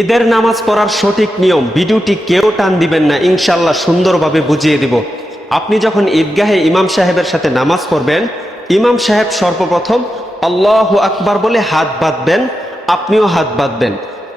ঈদের নামাজ পড়ার সঠিক নিয়ম, ভিডিওটি কেউ টান দিবেন না ইনশাল্লাহ সুন্দরভাবে বুঝিয়ে দিব। আপনি যখন ঈদগাহে ইমাম সাহেবের সাথে নামাজ পড়বেন, ইমাম সাহেব সর্বপ্রথম আল্লাহ আকবার বলে হাত বাঁধবেন, আপনিও হাত বাঁধবেন।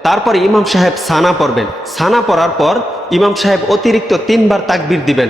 তারপর ইমাম সাহেব সানা পড়বেন। সানা পড়ার পর ইমাম সাহেব অতিরিক্ত তিনবার তাকবির দিবেন।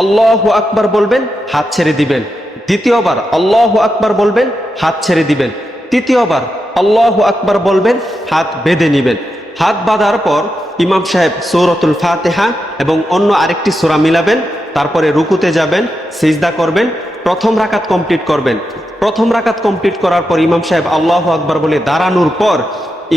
আল্লাহ আকবার বলবেন, হাত ছেড়ে দিবেন। দ্বিতীয়বার আল্লাহ আকবার বলবেন, হাত ছেড়ে দিবেন। তৃতীয়বার আল্লাহ আকবার বলবেন, হাত বেঁধে নিবেন। হাত বাঁধার পর ইমাম সাহেব সৌরতুল ফাতেহা এবং অন্য আরেকটি সোরা মিলাবেন, তারপরে রুকুতে যাবেন, সিজদা করবেন, প্রথম রাকাত কমপ্লিট করবেন। প্রথম রাকাত কমপ্লিট করার পর ইমাম সাহেব আল্লাহ আকবর বলে দাঁড়ানোর পর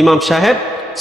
ইমাম সাহেব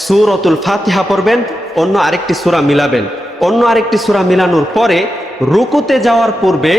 সুরতুল ফাতিহা পড়বেন, অন্য আরেকটি সূরা মিলাবেন। অন্য আরেকটি সূরা মিলানোর পরে রুকুতে যাওয়ার পূর্বে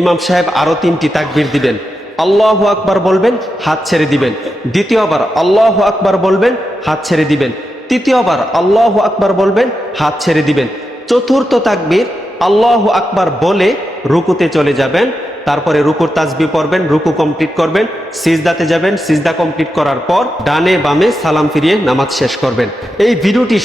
ইমাম সাহেব আরও তিনটি তাকবির দিবেন। আল্লাহ আকবার বলবেন, হাত ছেড়ে দিবেন। দ্বিতীয়বার আল্লাহ আকবার বলবেন, হাত ছেড়ে দিবেন। তৃতীয়বার আল্লাহ আকবার বলবেন, হাত ছেড়ে দিবেন। চতুর্থ তাকবীর, আল্লাহ আকবার বলে রুকুতে চলে যাবেন। তারপরে রুকুর তাজবি পড়বেন, রুকু কমপ্লিট করবেন। সিজদাতে যাবেন, সিজদা কমপ্লিট করার পর ডানে বামে সালাম ফিরিয়ে নামাজ শেষ করবেন। এই ভিডিওটি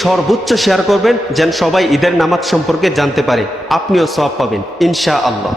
সর্বোচ্চ শেয়ার করবেন, যেন সবাই ঈদের নামাজ সম্পর্কে জানতে পারে। আপনিও সব পাবেন ইনশা আল্লাহ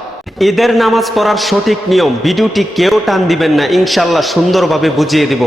ঈদের নামাজ পড়ার সঠিক নিয়ম, ভিডিওটি কেউ টান দিবেন না ইনশাল্লাহ সুন্দরভাবে বুঝিয়ে দিব।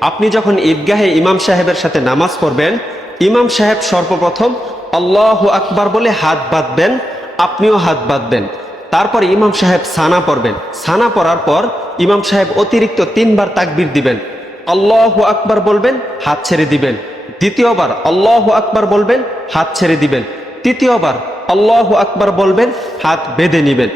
আপনি যখন ঈদগাহে ইমাম সাহেবের সাথে নামাজ পড়বেন, ইমাম সাহেব সর্বপ্রথম আল্লাহ আকবার বলে হাত বাঁধবেন, আপনিও হাত বাঁধবেন। তারপর ইমাম সাহেব সানা পড়বেন। সানা পড়ার পর ইমাম সাহেব অতিরিক্ত তিনবার তাকবির দিবেন। আল্লাহ আকবার বলবেন, হাত ছেড়ে দিবেন। দ্বিতীয়বার আল্লাহ আকবার বলবেন, হাত ছেড়ে দিবেন। তৃতীয়বার আল্লাহ আকবার বলবেন, হাত বেঁধে নিবেন।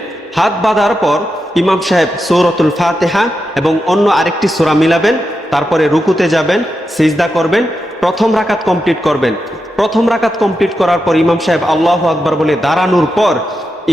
হাত বাঁধার পর ইমাম সাহেব সৌরতুল ফাতেহা এবং অন্য আরেকটি সোরা মিলাবেন। তারপরে রুকুতে যাবেন, সিজদা করবেন, প্রথম রাকাত কমপ্লিট করবেন। প্রথম রাকাত কমপ্লিট করার পর ইমাম সাহেব আল্লাহ আকবর বলে দাঁড়ানোর পর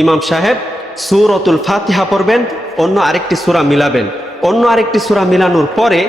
ইমাম সাহেব সুরতুল ফাতিহা পড়বেন, অন্য আরেকটি সূরা মিলাবেন। অন্য আরেকটি সূরা মিলানোর পরে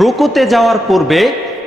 রুকুতে যাওয়ার পূর্বে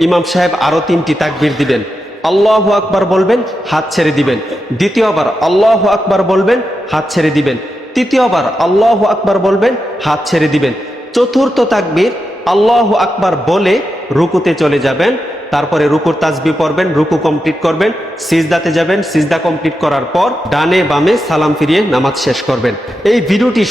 ইমাম সাহেব আরও তিনটি তাকবির দিবেন। আল্লাহ আকবার বলবেন, হাত ছেড়ে দিবেন। দ্বিতীয়বার আল্লাহ আকবার বলবেন, হাত ছেড়ে দিবেন। তৃতীয়বার আল্লাহ আকবার বলবেন, হাত ছেড়ে দিবেন। চতুর্থ তাকবীর আল্লাহ আকবার বলে রুকুতে চলে যাবেন, তারপরে রুকুর তাজবি পড়বেন, রুকু কমপ্লিট করবেন, সিজদাতে যাবেন, সিজদা কমপ্লিট করার পর ডানে বামে সালাম ফিরিয়ে নামাজ শেষ করবেন। এই ভিডিওটি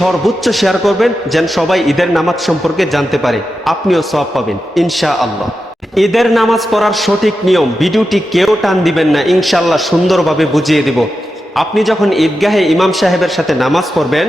সর্বোচ্চ শেয়ার করবেন, যেন সবাই ঈদের নামাজ সম্পর্কে জানতে পারে, আপনিও সব পাবেন ইনশা আল্লাহ ঈদের নামাজ পড়ার সঠিক নিয়ম, ভিডিওটি কেউ টান দিবেন না ইনশাল্লাহ সুন্দরভাবে বুঝিয়ে দিব। আপনি যখন ঈদগাহে ইমাম সাহেবের সাথে নামাজ পড়বেন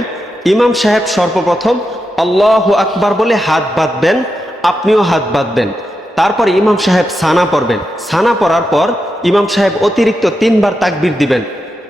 ইমাম সাহেব সর্বপ্রথম আল্লাহ আকবার বলে হাত বাঁধবেন, আপনিও হাত বাঁধবেন। তারপর ইমাম সাহেব সানা পড়বেন। সানা পড়ার পর ইমাম সাহেব অতিরিক্ত তিনবার তাকবির দিবেন।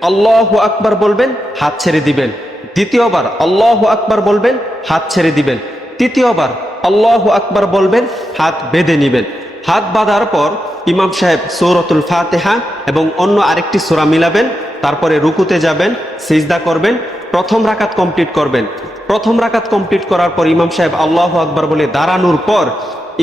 আল্লাহ আকবার বলবেন, হাত ছেড়ে দিবেন। দ্বিতীয়বার আল্লাহ আকবার বলবেন, হাত ছেড়ে দিবেন। তৃতীয়বার আল্লাহ আকবার বলবেন, হাত বেঁধে নিবেন। হাত বাঁধার পর ইমাম সাহেব সৌরতুল ফাতেহা এবং অন্য আরেকটি সোরা মিলাবেন। তারপরে রুকুতে যাবেন, সিজদা করবেন প্রথম রাকাত কমপ্লিট করবেন। প্রথম রাকাত কমপ্লিট করার পর ইমাম সাহেব আল্লাহ আকবার বলে দাঁড়ানোর পর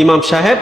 ইমাম সাহেব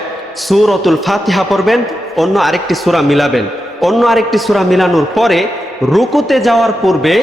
সুরতুল ফাতিহা পড়বেন, অন্য আরেকটি সূরা মিলাবেন। অন্য আরেকটি সূরা মিলানোর পরে রুকুতে যাওয়ার পূর্বে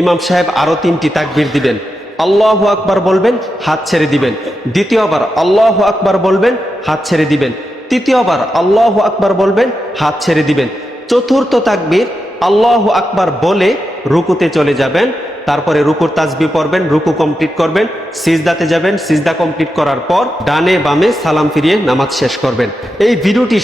ইমাম সাহেব আরও তিনটি তাকবির দিবেন। আল্লাহ আকবার বলবেন, হাত ছেড়ে দিবেন। দ্বিতীয়বার আল্লাহ আকবার বলবেন, হাত ছেড়ে দিবেন। তৃতীয়বার আল্লাহ আকবার বলবেন, হাত ছেড়ে দিবেন। চতুর্থ তাকবির আল্লাহ আকবার বলে রুকুতে চলে যাবেন। তারপরে রুকুর তাজবি পড়বেন, রুকু কমপ্লিট করবেন, সিজদাতে যাবেন, সিজদা কমপ্লিট করার পর ডানে বামে সালাম ফিরিয়ে নামাজ শেষ করবেন। এই ভিডিওটি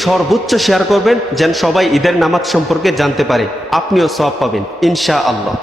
সর্বোচ্চ শেয়ার করবেন, যেন সবাই ঈদের নামাজ সম্পর্কে জানতে পারে। আপনিও সব পাবেন ইনশা আল্লাহ